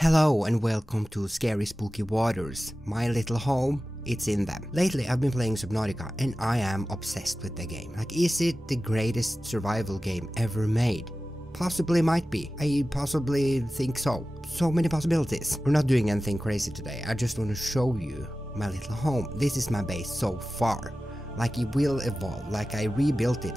Hello and welcome to Scary Spooky Waters, my little home, it's in them. Lately I've been playing Subnautica and I am obsessed with the game. Like is it the greatest survival game ever made? Possibly might be. I possibly think so. So many possibilities. We're not doing anything crazy today, I just want to show you my little home. This is my base so far. Like it will evolve, like I rebuilt it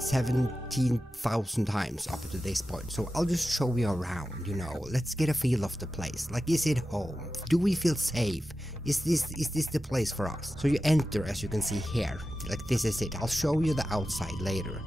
17,000 times up to this point. So I'll just show you around, you know, let's get a feel of the place. Like is it home? Do we feel safe? Is this is this the place for us? So you enter as you can see here, like this is it. I'll show you the outside later.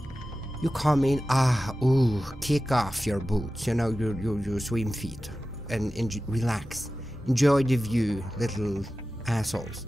You come in, ah, ooh, kick off your boots, you know, your, your, your swim feet and, and relax. Enjoy the view, little assholes.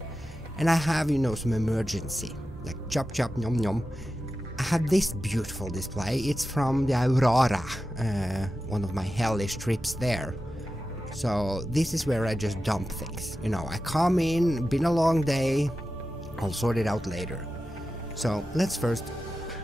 And I have, you know, some emergency like chop chop yum yum. I have this beautiful display. It's from the Aurora, uh, one of my hellish trips there. So this is where I just dump things. You know, I come in, been a long day, I'll sort it out later. So let's first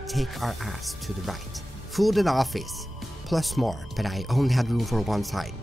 take our ass to the right. Food and office, plus more, but I only had room for one side.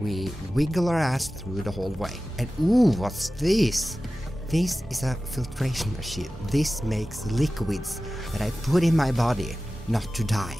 We wiggle our ass through the hallway. And ooh, what's this? This is a filtration machine. This makes liquids that I put in my body not to die.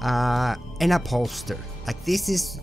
Uh, and a poster. Like this is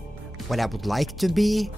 what I would like to be,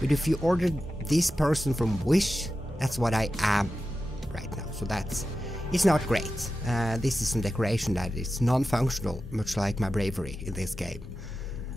but if you ordered this person from Wish, that's what I am right now. So that's it's not great. Uh, this is some decoration that is non-functional, much like my bravery in this game.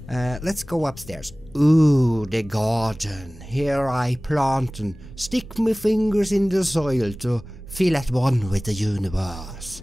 Uh, let's go upstairs. Ooh, the garden. Here I plant and stick my fingers in the soil to feel at one with the universe.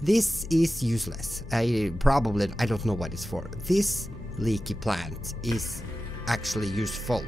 This is useless. I probably, I don't know what it's for. This leaky plant is actually useful.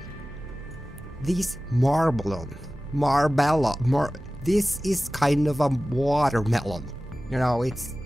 This marblon, marbella, mar this is kind of a watermelon. You know, it's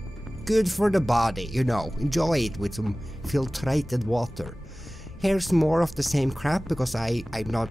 good for the body, you know, enjoy it with some filtrated water. Here's more of the same crap because I, I'm not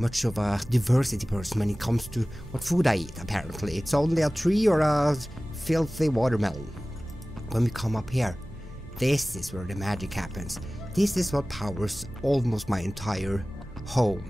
much of a diversity person when it comes to what food I eat, apparently. It's only a tree or a filthy watermelon. When we come up here, this is where the magic happens. This is what powers almost my entire home.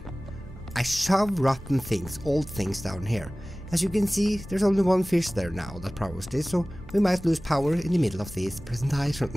I shove rotten things, old things down here. As you can see, there's only one fish there now that powers this, so we might lose power in the middle of this presentation.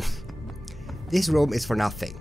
this room is for nothing.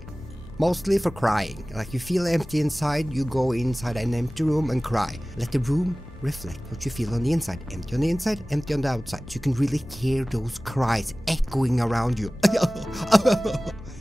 Mostly for crying. Like you feel empty inside, you go inside an empty room and cry. Let the room reflect what you feel on the inside. Empty on the inside, empty on the outside. So you can really hear those cries echoing around you.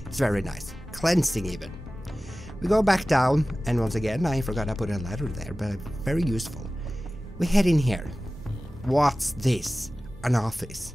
it's very nice. Cleansing even. We go back down, and once again, I forgot I put a ladder there, but very useful. We head in here. What's this? An office.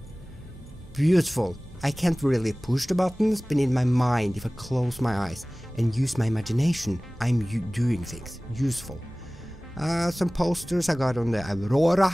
Beautiful. I can't really push the buttons, but in my mind, if I close my eyes and use my imagination, I'm doing things. Useful. Uh, some posters I got on the Aurora.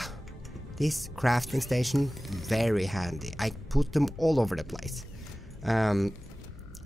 This crafting station, very handy. I put them all over the place. Um,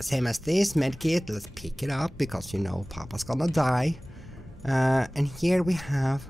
same as this medkit, let's pick it up because you know Papa's gonna die. Uh, and here we have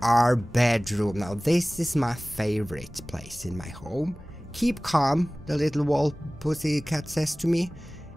our bedroom. Now this is my favorite place in my home. Keep calm, the little wall pussy cat says to me.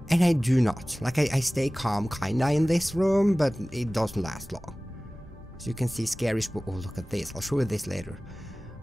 And I do not. Like I, I stay calm kinda in this room, but it doesn't last long. So you can see scary. Oh, look at this. I'll show you this later.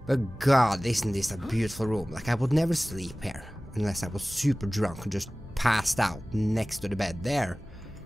But god, isn't this a beautiful room? Like I would never sleep here unless I was super drunk and just passed out next to the bed there.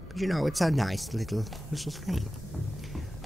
But you know, it's a nice little, little thing.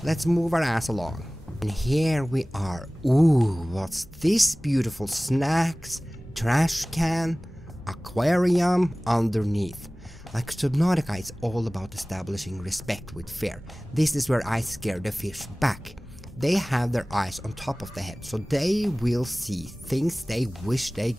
Let's move our ass along. And here we are. Ooh, what's this beautiful snacks, trash can, aquarium underneath. Like Subnautica is all about establishing respect with fear. This is where I scare the fish back. They have their eyes on top of the head, so they will see things they wish they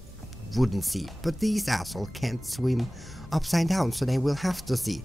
wouldn't see. But these assholes can't swim upside down, so they will have to see.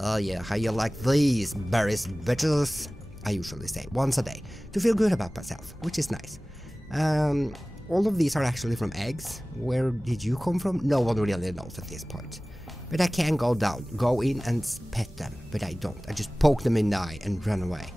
Oh yeah, how you like these berries, bitches? I usually say, once a day, to feel good about myself, which is nice. Um, all of these are actually from eggs. Where did you come from? No one really knows at this point. But I can go down, go in and pet them, but I don't. I just poke them in the eye and run away.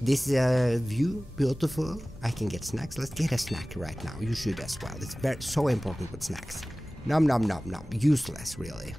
This uh, view, beautiful. I can get snacks. Let's get a snack right now. You should as well. It's very so important with snacks. Nom nom nom nom. Useless, really.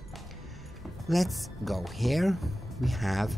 Let's go here. we have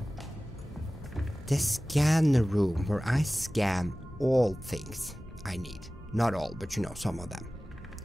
the scanner room where I scan all things I need. Not all, but you know, some of them.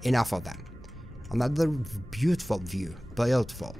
Enough of them. Another beautiful view. Beautiful.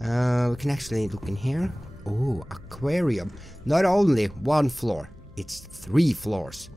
Uh, we can actually look in here. Oh, aquarium. Not only one floor, it's three floors.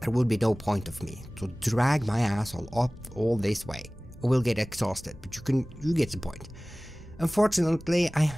There would be no point of me to drag my asshole up all this way. I will get exhausted, but you can you get the point. Unfortunately, I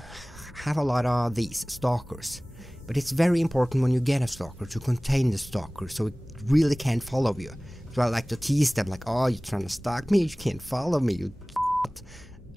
have a lot of these stalkers. But it's very important when you get a stalker to contain the stalker so it really can't follow you. So I like to tease them like, oh, you're trying to stalk me, you can't follow me, you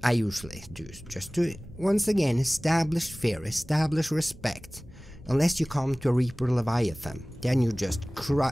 I usually do, just to, once again, establish fear, establish respect. Unless you come to a Reaper Leviathan, then you just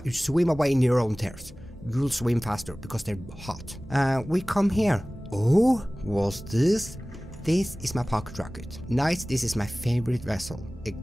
you swim away in your own tears. You'll swim faster because they're hot. Uh, we come here. Oh, what's this? This is my pocket rocket. Nice, this is my favorite vessel. It,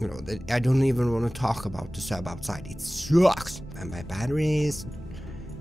you know, I don't even want to talk about the sub outside. It sucks. And my batteries.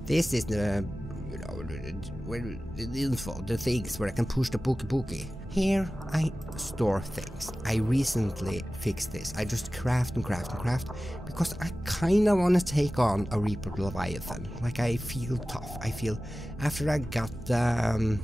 This is the you know, the info, the things where I can push the Pookie Pookie. Here I store things. I recently fixed this. I just craft and craft and craft because I kinda wanna take on a Reaper Leviathan. Like I feel tough. I feel after I got um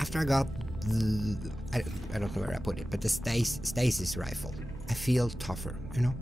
after I got the I, I don't know where I put it, but the stas stasis rifle. I feel tougher, you know?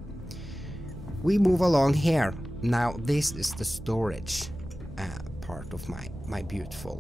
We move along here. Now this is the storage. Uh, part of my, my beautiful,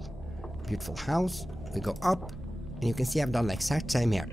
beautiful house. We go up, and you can see I've done the exact same here.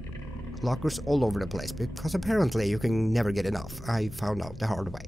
Lockers all over the place, because apparently you can never get enough. I found out the hard way.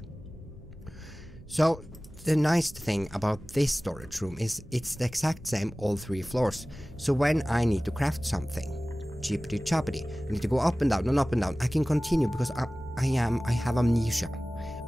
So, the nice thing about this storage room is it's the exact same all three floors. So when I need to craft something, chippity choppity, I need to go up and down and up and down, I can continue because I, I am, I have amnesia.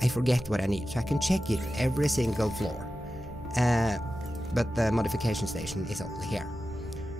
I forget what I need, so I can check it every single floor. Uh, but the modification station is only here.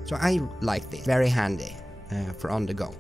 So I like this, very handy uh, for on the go.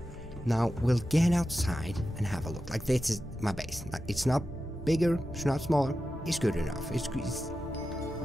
Now we'll get outside and have a look. Like this is my base. It's not bigger, it's not smaller, it's good enough. It's, it's,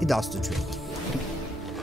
it does the trick.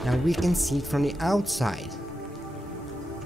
Now we can see it from the outside.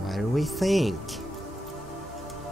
What do we think?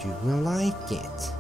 Do we like it?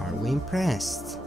Are we impressed?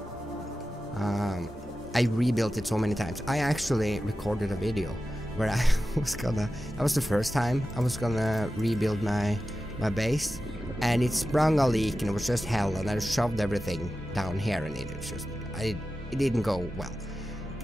Um, I rebuilt it so many times. I actually recorded a video where I was gonna, that was the first time I was gonna rebuild my, my base and it sprung a leak and it was just hell and I shoved everything down here and it just, I, it didn't go well.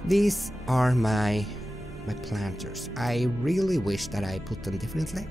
These are my, my planters. I really wish that I put them differently,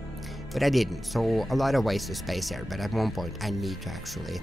but I didn't. So a lot of wasted space here, but at one point I need to actually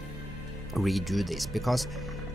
redo this because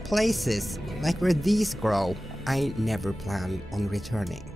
places like where these grow, I never plan on returning.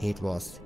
It was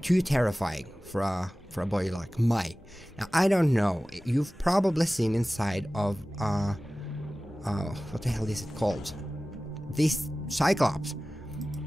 too terrifying for a, for a boy like my. Now, I don't know, you've probably seen inside of, uh, uh, what the hell is it called? This Cyclops.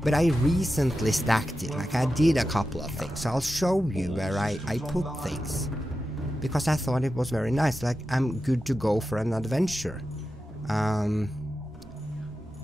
But I recently stacked it, like I did a couple of things. So I'll show you where I, I put things. Because I thought it was very nice, like I'm good to go for an adventure. Um,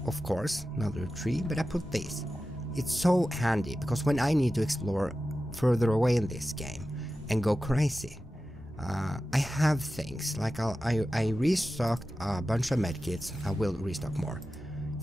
of course, another tree, but I put this. It's so handy because when I need to explore further away in this game and go crazy, uh, I have things like I'll, i I restocked a bunch of medkits. I will restock more.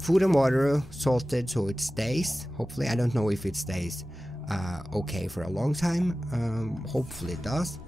Food and water salted so it stays. Hopefully, I don't know if it stays uh, okay for a long time. Um, hopefully it does.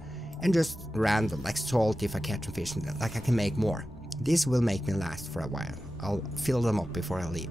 And just random like salt if I catch a fish, like I can make more. This will make me last for a while. I'll fill them up before I leave.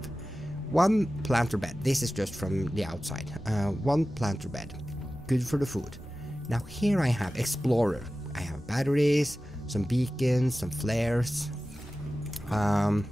One planter bed. This is just from the outside. Uh, one planter bed. Good for the food. Now here I have Explorer. I have batteries, some beacons, some flares. Um,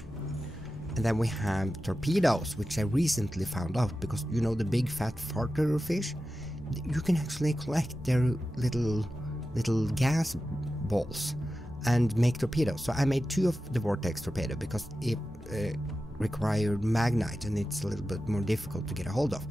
and then we have torpedoes, which I recently found out because you know the big fat farter fish? You can actually collect their little little gas balls and make torpedoes. So I made two of the vortex torpedo because it uh, required magnite and it's a little bit more difficult to get a hold of.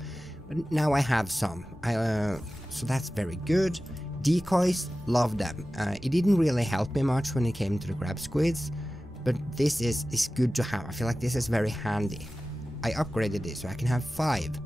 But now I have some, I, uh, so that's very good. Decoys, love them. Uh, it didn't really help me much when it came to the crab squids, but this is, is good to have. I feel like this is very handy. I upgraded this so I can have five,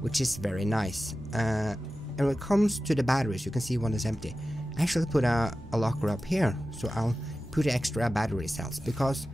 which is very nice. Uh, and when it comes to the batteries, you can see one is empty. I actually put a, a locker up here, so I'll put extra battery cells because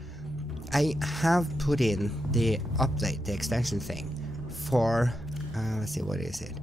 I have put in the update, the extension thing for, uh, let's see, what is it?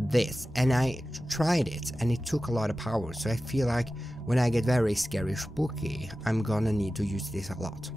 This, and I tried it and it took a lot of power, so I feel like when I get very scary spooky, I'm gonna need to use this a lot.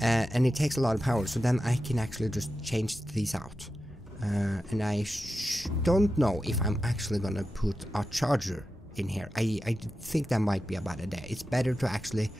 Uh, and it takes a lot of power, so then I can actually just change these out. Uh, and I don't know if I'm actually gonna put a charger in here. I, I think that might be a bad idea. It's better to actually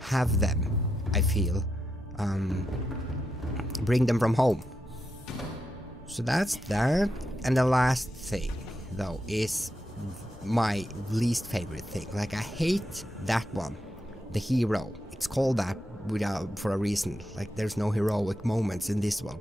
have them, I feel. Um, bring them from home. So that's that. And the last thing, though, is my least favorite thing. Like, I hate that one. The hero. It's called that without for a reason. Like, there's no heroic moments in this one.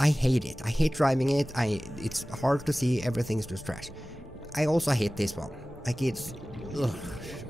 I hate it. I hate driving it. I It's hard to see. Everything's just trash. I also hate this one. Like, it's... Ugh,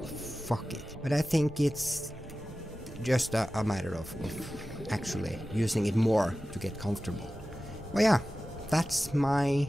fuck it. But I think it's just a, a matter of, of actually using it more to get comfortable. Well, yeah, that's my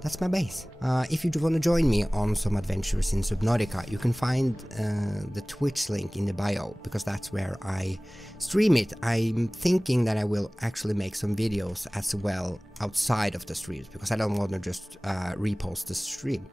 that's my base. Uh, if you want to join me on some adventures in Subnautica, you can find uh, the Twitch link in the bio, because that's where I stream it. I'm thinking that I will actually make some videos as well outside of the streams, because I don't want to just uh, repost the stream.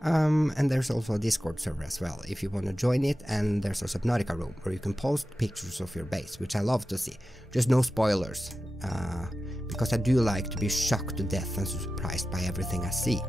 Um, and there's also a Discord server as well, if you want to join it, and there's a Subnautica room, where you can post pictures of your base, which I love to see. Just no spoilers, uh, because I do like to be shocked to death and surprised by everything I see.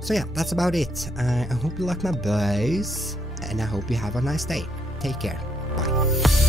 So yeah, that's about it. Uh, I hope you like my boys, and I hope you have a nice day. Take care. Bye.